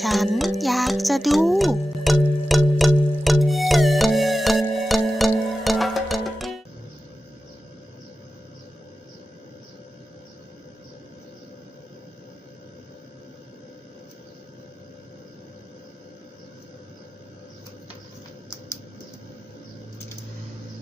ฉันอยากจะดู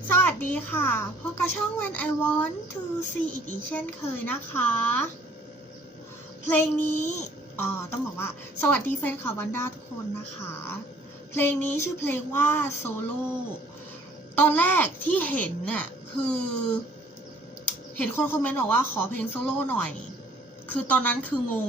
สวัสดีค่ะ พบกับช่อง When I Want to See It อีกเช่นเคยนะคะ เพลงนี้ ออต้องบอกว่า สวัสดีแฟนคลับวันด้าทุกคนนะคะ เพลงนี้ชื่อเพลงว่าโซโล่ตอนแรกที่เห็นเนี่ยคือ เห็นคนคอมเมนต์บอกว่าขอเพลงโซโล่หน่อย คือตอนนั้นคืองง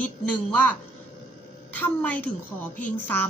นิดนึงว่าทำไมถึงขอเพลงซ้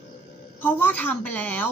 ำเพราะว่าทำไปแล้ว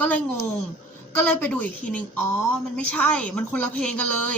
ก็เลยงง ก็เลยไปดูอีกทีนึงอ๋อ มันไม่ใช่ มันคนละเพลงกันเลย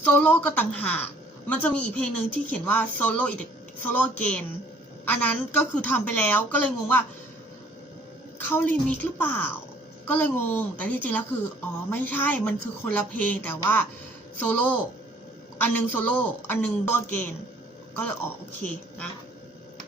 โซโล่ก็ต่างหาก มันจะมีอีกเพลงหนึ่งที่เขียนว่าโซโล่อีก โซโล่เกนอันนั้นก็คือทำไปแล้วก็เลยงงว่าเข้ารีมิกหรือเปล่า ก็เลยงง แต่ที่จริงแล้วคือ อ๋อไม่ใช่มันคือคนละเพลงแต่ว่าโซโล่อันหนึงโซโล่อันหนึงตัวเกนก็เลยอ๋อโอเคนะ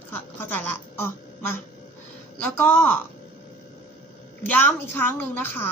เข้าเข้าใจละอ๋อมา แล้วก็ย้ำอีกครั้งหนึ่งนะคะ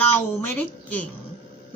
เราไม่ได้เก่ง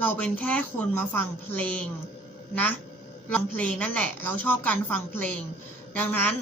เราเป็นแค่คนมาฟังเพลงนะ ฟังเพลงนั่นแหละ เราชอบการฟังเพลง ดังนั้น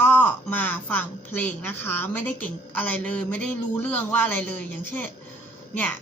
ก็มาฟังเพลงนะคะ ไม่ได้เก่งอะไรเลย ไม่ได้รู้เรื่องว่าอะไรเลย อย่างเช่น เนี่ย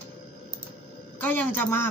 ก็ยังจะมา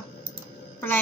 แปล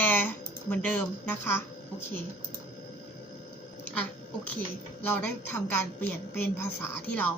เหมือนเดิมนะคะ โอเค อะ โอเค เราได้ทำการเปลี่ยนเป็นภาษาที่เรา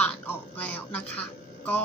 อ่านออกแล้วนะคะ ก็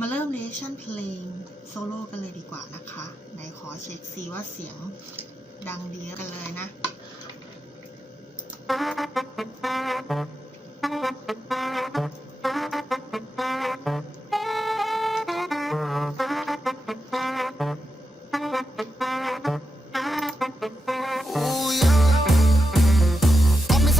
มาเริ่มเลชั่นเพลงโซโล่กันเลยดีกว่านะคะ ไหนขอเช็คซีว่าเสียง ดังดีกันเลยนะ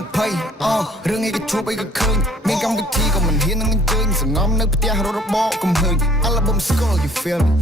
People will pay អរឿងអីក៏ជួបអីក៏ឃើញមានកម្មវិធីក៏មិនហ៊ាននឹងអញ្ជើញសងំនៅផ្ទះរត់របបកំហើញ Album skull you feel me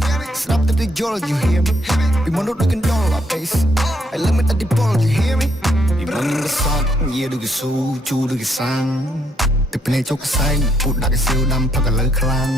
ស្ដាប់ទៅទៅយល់ you hear me ពីមនុស្សដូចកណ្ដុរ a base I limit at the ball you hear me ពីមុនក៏សតយាដូចកស៊ូជូដូចកសាំងទឹកភ្នែកចុកកសែងពូតដាក់កសៀវដាំផឹកឥឡូវខ្លាំង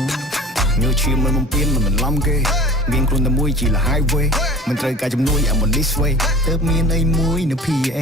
ញើឈាមមិនបំពេញមិនបន្លំគេមានគ្រុនតែមួយជាល highway មិនត្រូវការជំនួយ I'm on this way ទៅមានអីមួយនៅ PA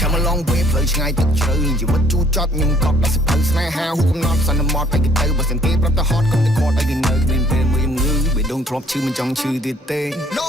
Come a long way ផ្លូវឆ្ងាយទឹកជ្រៅជីវិតជូរចត់ខ្ញុំកប់ដល់សភៅស្នេហាហូកំណត់សន្មត់តែគេទៅបើសិនគេប្រាប់ទៅហត់ក៏ទៅគាត់ឲ្យគេនៅគ្មានពេលមួយជំងឺបេះដូងធ្លាប់ឈឺមិនចង់ឈឺទៀតទេ No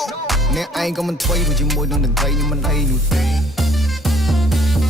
អ្នកឯងក៏មិនធ្វេរួចជាមួយនឹងតន្ត្រីខ្ញុំមិនអីនោះទេ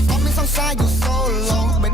អត់មានសង្សារយូរ solo បេះ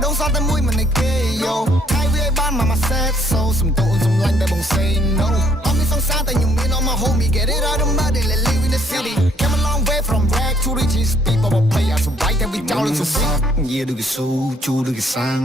ដូងសតតែមួយមិនឯគេយោថៃវាឲ្យបានមកមក set so សំតូនសំឡាញ់តែបង say no អត់មានសង្សារតែខ្ញុំមាន on my homie get it out of mud and let live in the city came a long way from rag to riches people will pay us right that we dollars to see យាដូចកស៊ូជូដូចកសាំង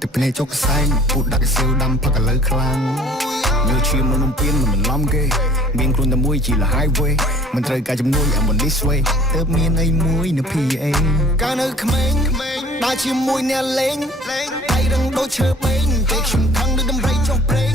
ទឹកភ្នែកចុកកសែងពូតដាក់កសៀវដាំផឹកឥឡូវខ្លាំងញើឈាមមិនបំពេញមិនបន្លំគេមានគ្រុនតែមួយជាល highway មិនត្រូវការជំនួយ I'm on this way ទៅមានអីមួយនៅ PA កាលនៅក្មេង ដើរជាមួយអ្នកលេងដៃរឹងដូចឈើបេងពេលខ្ញុំខឹងដូចដំរីចុះប្រេង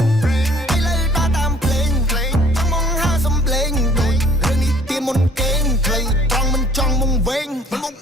ឥឡូវដើរតាមភ្លេងចង់មកហៅសំឡេងដូចរឿងនេះទៀនមុនគេងខ្លីត្រង់មិនចង់មកវែងមិនមក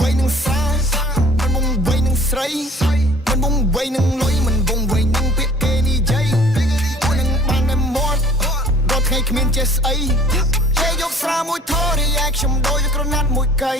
វែងនឹងសាមិនមកវែងនឹងស្រីមិនមកវែងនឹងលុយមិនវងវែងនឹងពាក្យគេនិយាយអូននឹងបានតែមាត់រត់ថ្ងៃគ្មានចេះស្អីជេយកស្រាមួយថត reaction ដូចក្រណាត់មួយកៃ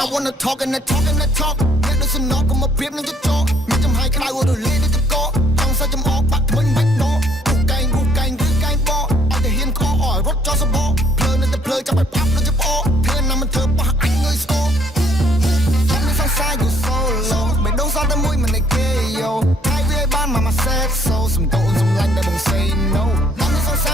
I wanna talk and I talk and I talk. 내 눈은 너고 뭐 비는 게 또. 믿음 하이 가이워를 lead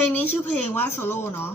ลงนี้ชื่อเพลงว่าโซโล่เนาะ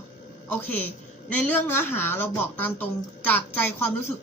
โอเค ในเรื่องเนื้อหาเราบอกตามตรงจากใจความรู้สึก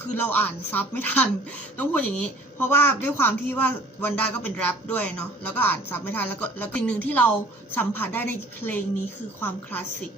คือเราอ่านซับไม่ทัน ต้องพูดอย่างนี้ เพราะว่าด้วยความที่ว่าวันด้าก็เป็นแรปด้วยเนาะแล้วก็อ่านซับไม่ทันแล้วก็แล้วสิ่งหนึ่งที่เราสัมผัสได้ในเพลงนี้คือความคลาสสิก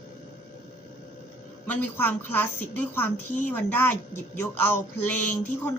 มันมีความคลาสสิกด้วยความที่วันด้าหยิบยกเอาเพลงที่คน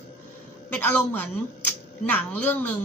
เป็นอารมณ์เหมือนหนังเรื่องหนึ่ง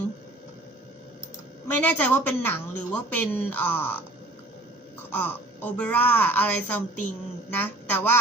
ไม่แน่ใจว่าเป็นหนังหรือว่าเป็นเอ่อ โอเปร่าอะไรซัมติงนะ แต่ว่า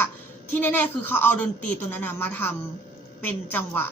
ที่แน่ๆคือเขาเอาดนตรีตัวนั้นนะมาทำเป็นจังหวะ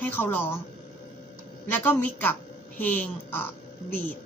ให้เขาร้อง แล้วก็มิกกับเพลงบีท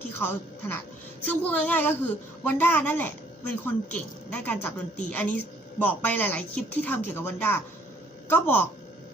ที่เขาถนัด ซึ่งพูดง่ายๆก็คือวันด้านั่นแหละ เป็นคนเก่งด้านการจับดนตรี อันนี้บอกไปหลาย ๆ คลิปที่ทำเกี่ยวกับวันด้า ก็บอก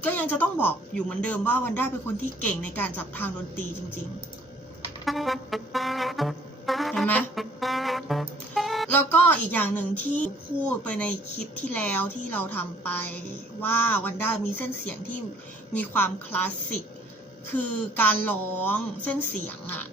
ก็ยังจะต้องบอกอยู่เหมือนเดิมว่าวันด้าเป็นคนที่เก่งในการจับทางดนตรีจริง ๆ เห็นไหมแล้วก็อีกอย่างหนึ่งที่พูดไปในคลิปที่แล้วที่เราทำไปว่าวันด้ามีเส้นเสียงที่มีความคลาสสิก คือการร้องเส้นเสียงอะ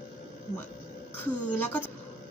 เหมือนคือแล้วก็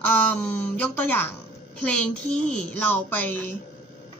อืมยกตัวอย่างเพลงที่เราไป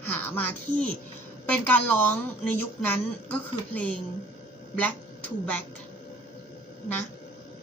หามาที่เป็นการร้องในยุคนั้นก็คือเพลง Black to Black นะ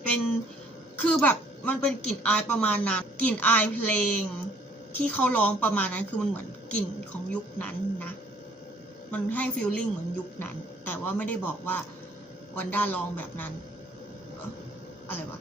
เป็นคือแบบ มันเป็นกลิ่นอายประมาณนั้นกลิ่นอายเพลง ที่เขาร้องประมาณนั้นคือมันเหมือนกลิ่นของยุคนั้นนะ มันให้ฟีลลิ่งเหมือนยุคนั้น แต่ว่าไม่ได้บอกว่าวันด้าร้องแบบนั้นอะไรวะ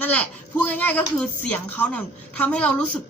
นั่นแหละ พูดง่ายๆก็คือเสียงเขาเนี่ยทำให้เรารู้สึก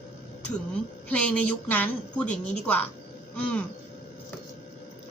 ถึงเพลงในยุคนั้น พูดอย่างนี้ดีกว่า อืม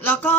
แล้วก็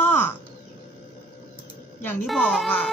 อย่างที่บอกอะ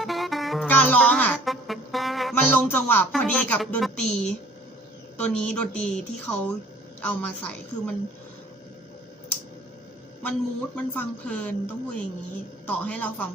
การร้องอะ มันลงจังหวะพอดีกับดนตรี ตัวนี้ดนตรีที่เขาเอามาใส่คือมัน มันมูดมันฟังเพลินต้องพูดอย่างนี้ ต่อให้เราฟัง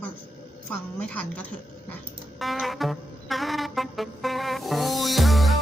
ฟังไม่ทันก็เถอะนะ Ooh, yeah.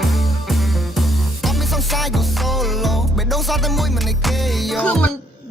Tóc mi song sai go solo Mày đâu sao tới mũi mà này kê คือ yo มัน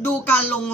ดูการลง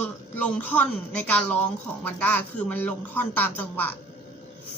ลงท่อนในการร้องของมันด้าคือมันลงท่อนตามจังหวะ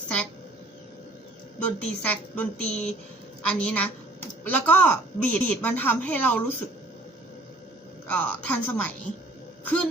แซกดนตรีแซกดนตรีอันนี้นะ แล้วก็บีดบีดมันทำให้เรารู้สึกทันสมัยขึ้น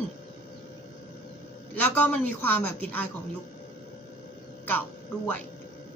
แล้วก็มันมีความแบบกลิ่นอายของยุคเก่าด้วย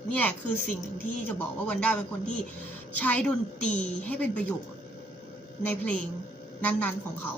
เนี่ยคือสิ่งหนึ่งที่จะบอกว่าวันด้าเป็นคนที่ใช้ดนตรีให้เป็นประโยชน์ในเพลงนั้น ๆ ของเขา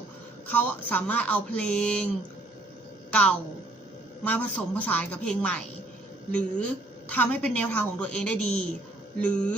เขาสามารถเอาเพลงเก่ามาผสมผสานกับเพลงใหม่ หรือทำให้เป็นแนวทางของตัวเองได้ดี หรือ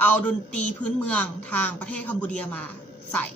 เอาดนตรีพื้นเมืองทางประเทศคัมพูเดียมาใส่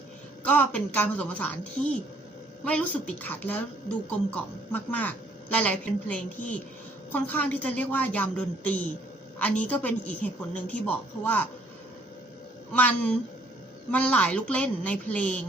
ก็เป็นการผสมผสานที่ไม่รู้สึกติดขัดแล้วดูกลมกล่อมมาก ๆ หลาย ๆ เพลงเพลงที่ค่อนข้างที่จะเรียกว่ายำดนตรี อันนี้ก็เป็นอีกเหตุผลหนึ่งที่บอกเพราะว่ามันมันหลายลูกเล่นในเพลง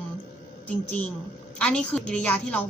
จริง ๆ อันนี้คือกิริยาที่เรา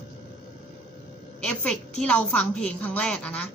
เอฟเฟกต์ที่เราฟังเพลงครั้งแรกอะนะ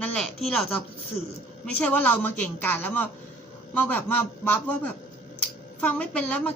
นั่นแหละที่เราจะสื่อ ไม่ใช่ว่าเรามาเก่งกาจแล้วมามาแบบมาบัฟว่าแบบ ฟังไม่เป็นแล้วมา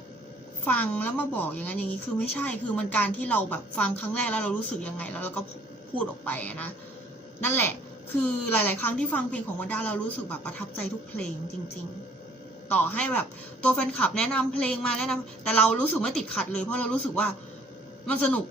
ฟังแล้วมาบอกอย่างนั้นอย่างนี้คือไม่ใช่คือมันการที่เราแบบฟังครั้งแรกแล้วเรารู้สึกยังไง แล้วเราก็พูดออกไปนะ นั่นแหละ คือหลาย ๆ ครั้งที่ฟังเพลงของวันด้าเรารู้สึกแบบประทับใจทุกเพลงจริง ๆ ต่อให้แบบตัวแฟนคลับแนะนำเพลงมาแนะนำแต่เรารู้สึกไม่ติดขัดเลยเพราะเรารู้สึกว่ามันสนุก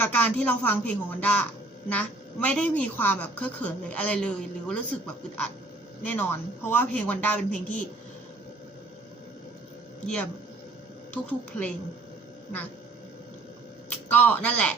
กับการที่เราฟังเพลงของวันด้านะ ไม่ได้มีความแบบเคอะเขินเลยอะไรเลย หรือรู้สึกแบบอึดอัดแน่นอน เพราะว่าเพลงวันด้าเป็นเพลงที่ เยี่ยมทุกๆเพลงนะ ก็นั่นแหละ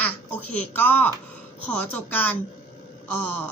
อะ โอเคก็ขอจบการเอ่อ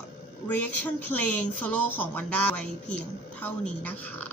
reaction เพลงโซโล่ของวันด้าไว้เพียงเท่านี้นะคะ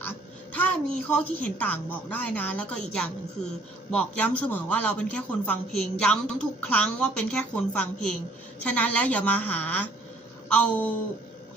ถ้ามีข้อคิดเห็นต่างบอกได้นะ แล้วก็อีกอย่างหนึ่งคือ บอกย้ำเสมอว่าเราเป็นแค่คนฟังเพลง ย้ำทุกครั้งว่าเป็นแค่คนฟังเพลง ฉะนั้นแล้วอย่ามาหาเอา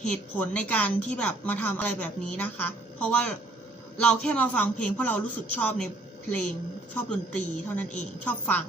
เหตุผลในการที่แบบมาทำอะไรแบบนี้นะคะ เพราะว่าเราแค่มาฟังเพลง เพราะเรารู้สึกชอบในเพลงชอบดนตรีเท่านั้นเองชอบฟัง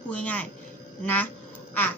พูดง่ายๆนะอะ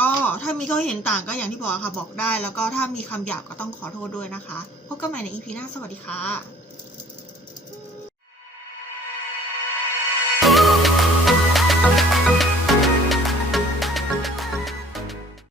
ก็ถ้ามีข้อเห็นต่างก็อย่างที่บอกค่ะบอกได้ แล้วก็ถ้ามีคำหยาบก็ต้องขอโทษด้วยนะคะ พบกันใหม่ในอีพีหน้าสวัสดีค่ะ